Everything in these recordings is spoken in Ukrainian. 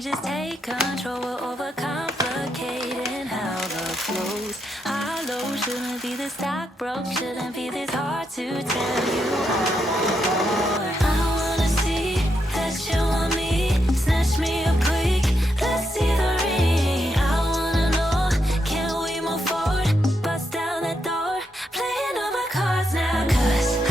Just take control? We're overcomplicating how love flows. Hollow shouldn't be this stock broke, shouldn't be this hard to tell you. I wanna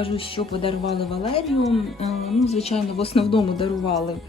покажу, що подарували Валерію. Е, Ну, звичайно, в основному дарували е,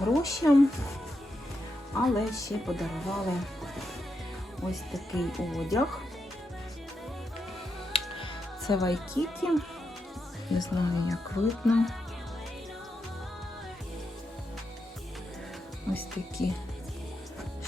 гроші, але ще подарували ось такий одяг. Це Вайкікі. Не знаю, як видно. Ось такі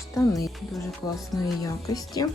штани дуже класної якості.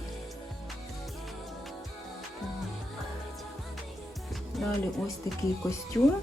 Далі ось такий костюм.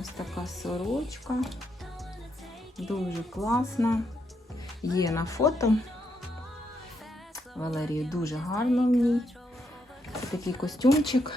Ось така сорочка. Дуже класна. Є на фото. Валерії дуже гарно в ній. Такий костюмчик,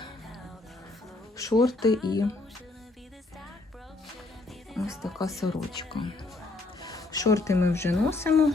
шорти і ось така сорочка. Шорти ми вже носимо.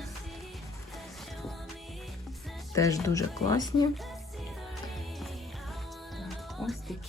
Теж дуже класні.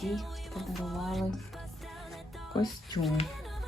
Такий подарували костюм.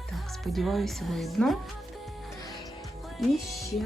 Так, сподіваюся, видно. І ще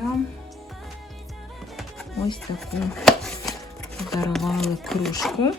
ось таку подарували кружку.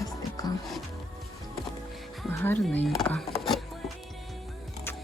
Ось така гарненька.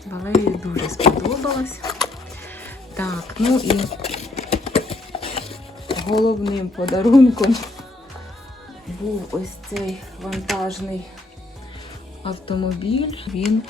Валерії дуже сподобалась. Так, ну і головним подарунком був ось цей вантажний автомобіль. Він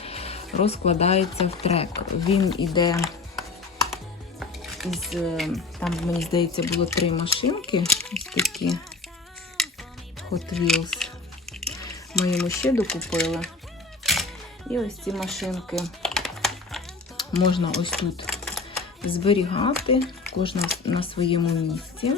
розкладається в трек. Він іде з, там, мені здається, було три машинки. Ось такі Hot Wheels. Ми йому ще докупили. І ось ці машинки можна ось тут зберігати, кожна на своєму місці.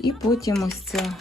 І потім ось ця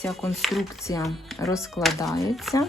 вся конструкція розкладається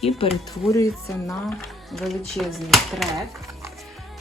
і перетворюється на величезний трек.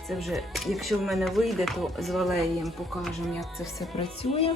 Це вже, якщо в мене вийде, то з Валерієм покажемо, як це все працює.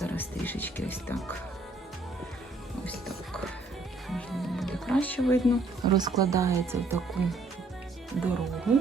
Зараз трішечки ось так. Ось так. Можливо, буде краще видно. Розкладається в таку дорогу.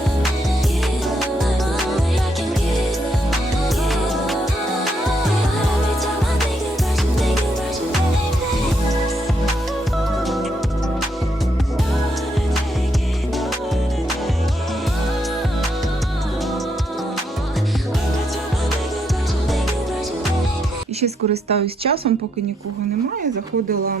Скористаюсь часом, поки нікого немає. Заходила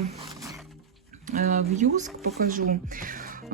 е, в Юск, покажу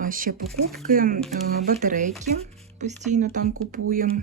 е, ще покупки. Е, Батарейки постійно там купуємо.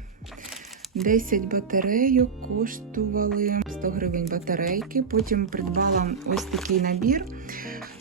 10 батарейок коштували 100 гривень батарейки. Потім придбала ось такий набір.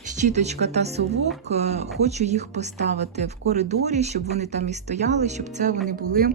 Щіточка та совок. Хочу їх поставити в коридорі, щоб вони там і стояли, щоб це вони були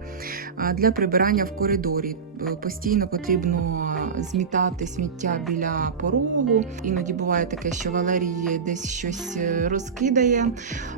для прибирання в коридорі. Е, постійно потрібно змітати сміття біля порогу. Іноді буває таке, що Валерій десь щось е, розкидає,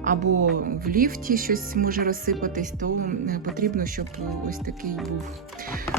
або в ліфті щось може розсипатись, то е, потрібно, щоб ось такий був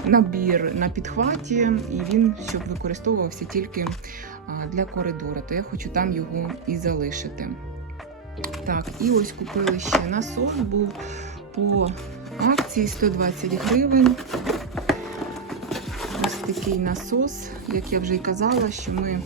набір на підхваті, і він щоб використовувався тільки для коридору. То я хочу там його і залишити. Так, і ось купили ще насос, був по акції 120 гривень. Такий насос, як я вже й казала, що ми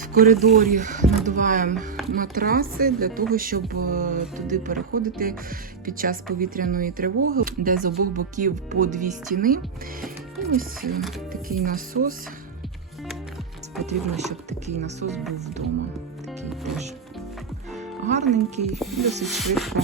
в коридорі надуваємо матраси для того, щоб е, туди переходити під час повітряної тривоги, де з обох боків по дві стіни. І ось е, такий насос. Потрібно, щоб такий насос був вдома. Такий теж гарненький, досить швидко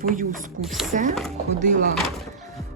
по юску все. Ходила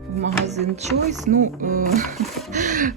в магазин Choice. Ну, е,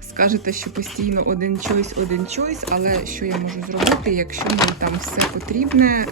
скажете, що постійно один Choice, один Choice, але що я можу зробити, якщо мені там все потрібне,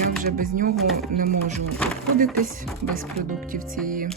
я вже без нього не можу обходитись, без продуктів цієї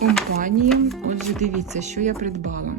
компанії. Отже, дивіться, що я придбала.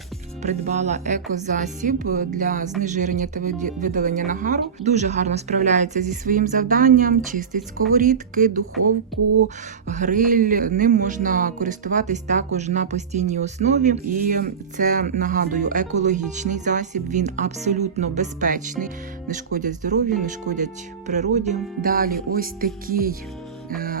Придбала екозасіб для знежирення та видалення нагару. Дуже гарно справляється зі своїм завданням, чистить сковорідки, духовку, гриль. Ним можна користуватись також на постійній основі. І це нагадую екологічний засіб. Він абсолютно безпечний, не шкодять здоров'ю, не шкодять природі. Далі, ось такий е,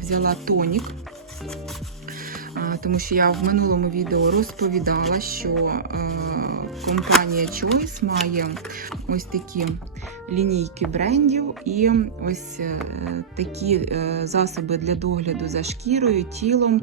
взяла тонік. Тому що я в минулому відео розповідала, що е, компанія Choice має ось такі лінійки брендів і ось е, такі е, засоби для догляду за шкірою, тілом.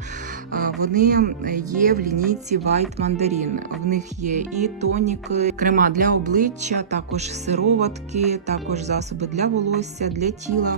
а, Вони є в лінійці White Mandarin. В них є і тоніки, крема для обличчя, також сироватки, також засоби для волосся, для тіла.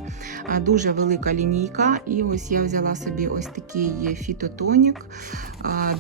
Дуже велика лінійка. І ось я взяла собі ось такий фітотонік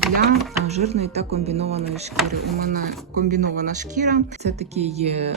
для жирної та комбінованої шкіри. У мене комбінована шкіра. Це такий е,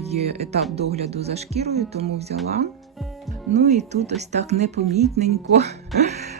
обов'язковий етап догляду за шкірою, тому взяла. Ну і тут ось так непомітненько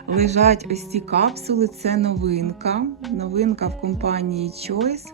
лежать ось ці капсули. Це новинка. Новинка в компанії Choice.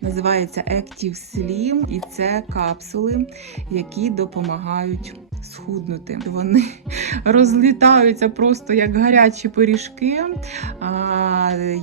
Називається Active Slim. І це капсули, які допомагають схуднути. Вони розлітаються просто як гарячі пиріжки.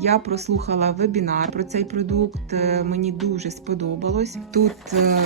Я прослухала вебінар про цей продукт. е, Мені дуже сподобалось. Тут е,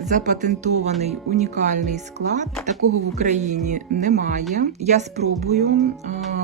запатентований унікальний склад. Такого в Україні немає. Я спробую,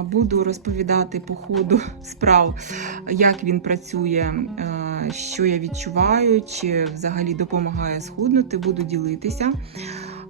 буду розповідати по ходу справ, як він працює, е, що я відчуваю, чи взагалі допомагає схуднути. Буду ділитися.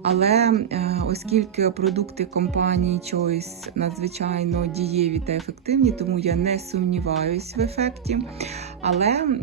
Але е, оскільки продукти компанії Choice надзвичайно дієві та ефективні, тому я не сумніваюсь в ефекті. Але е,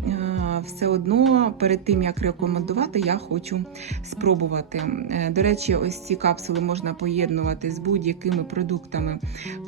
все одно перед тим як рекомендувати, я хочу спробувати. Е, До речі, ось ці капсули можна поєднувати з будь-якими продуктами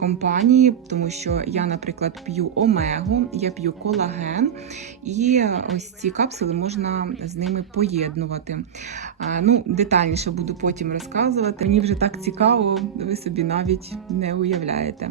компанії, тому що я, наприклад, п'ю омегу, я п'ю колаген, і ось ці капсули можна з ними поєднувати. Ну, детальніше буду потім розказувати. Мені вже так цікаво, ви собі навіть не уявляєте.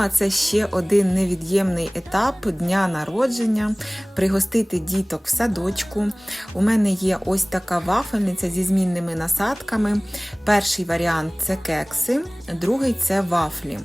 А це ще один невід'ємний етап дня народження пригостити діток в садочку. У мене є ось така вафельниця зі змінними насадками. Перший варіант це кекси, другий це вафлі.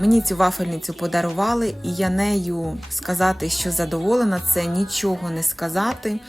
Мені цю вафельницю подарували, і я нею сказати, що задоволена, це нічого не сказати.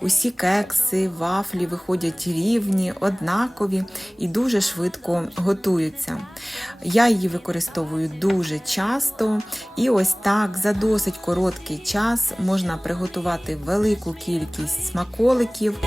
Усі кекси, вафлі виходять рівні, однакові і дуже швидко готуються. Я її використовую дуже часто, і ось так за досить короткий час можна приготувати велику кількість смаколиків.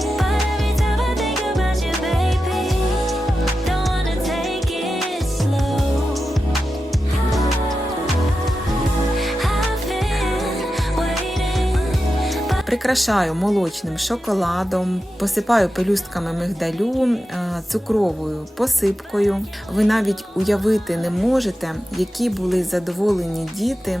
Прикрашаю молочним шоколадом, посипаю пелюстками мигдалю, е, цукровою посипкою. Ви навіть уявити не можете, які були задоволені діти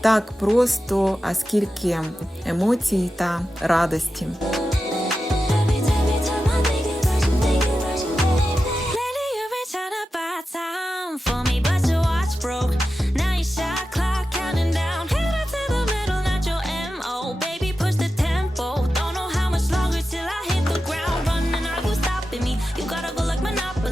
так просто, а скільки емоцій та радості.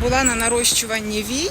Була на нарощуванні вій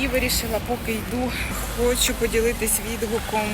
і вирішила, поки йду, хочу поділитись відгуком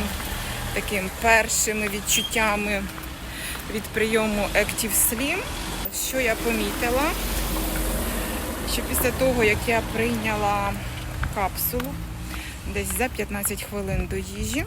таким першими відчуттями від прийому Active Slim. Що я помітила, що після того, як я прийняла капсулу десь за 15 хвилин до їжі,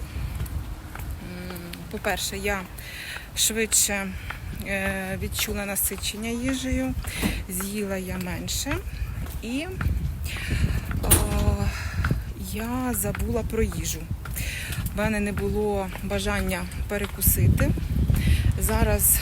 по-перше, я швидше е, відчула насичення їжею, з'їла я менше і е, я забула про їжу. В мене не було бажання перекусити. Зараз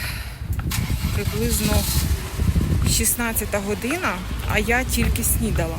приблизно 16 година, а я тільки снідала.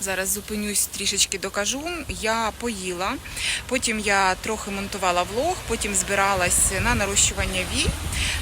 Зараз зупинюсь трішечки докажу. Я поїла, потім я трохи монтувала влог, потім збиралась на нарощування вій.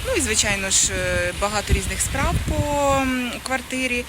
Ну і звичайно ж е, багато різних справ по квартирі.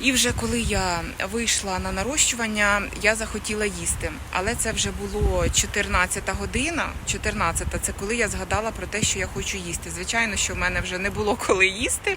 І вже коли я вийшла на нарощування, я захотіла їсти. Але це вже було 14-та година. 14-та це коли я згадала про те, що я хочу їсти. Звичайно, що в мене вже не було коли їсти.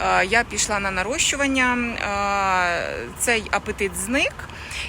Е, Я пішла на нарощування, е, цей апетит зник.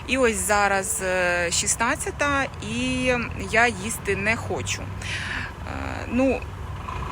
І ось зараз 16-та, і я їсти не хочу. Е, Ну,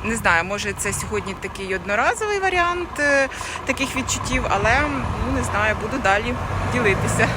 не знаю, може це сьогодні такий одноразовий варіант е, таких відчуттів, але ну не знаю, буду далі ділитися.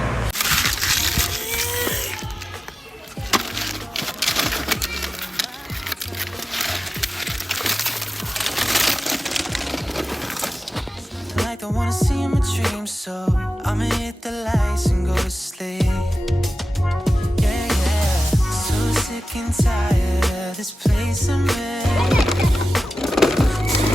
So I'ma hit the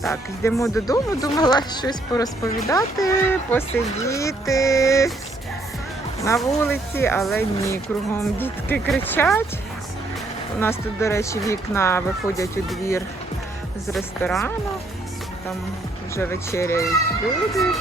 Так, йдемо додому, думала щось порозповідати, посидіти на вулиці, але ні, кругом дітки кричать. У нас тут, до речі, вікна виходять у двір з ресторану. Там вже вечеряють люди.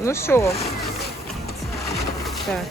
Ну що, так,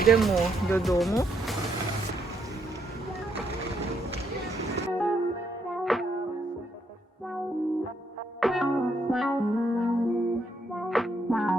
йдемо додому.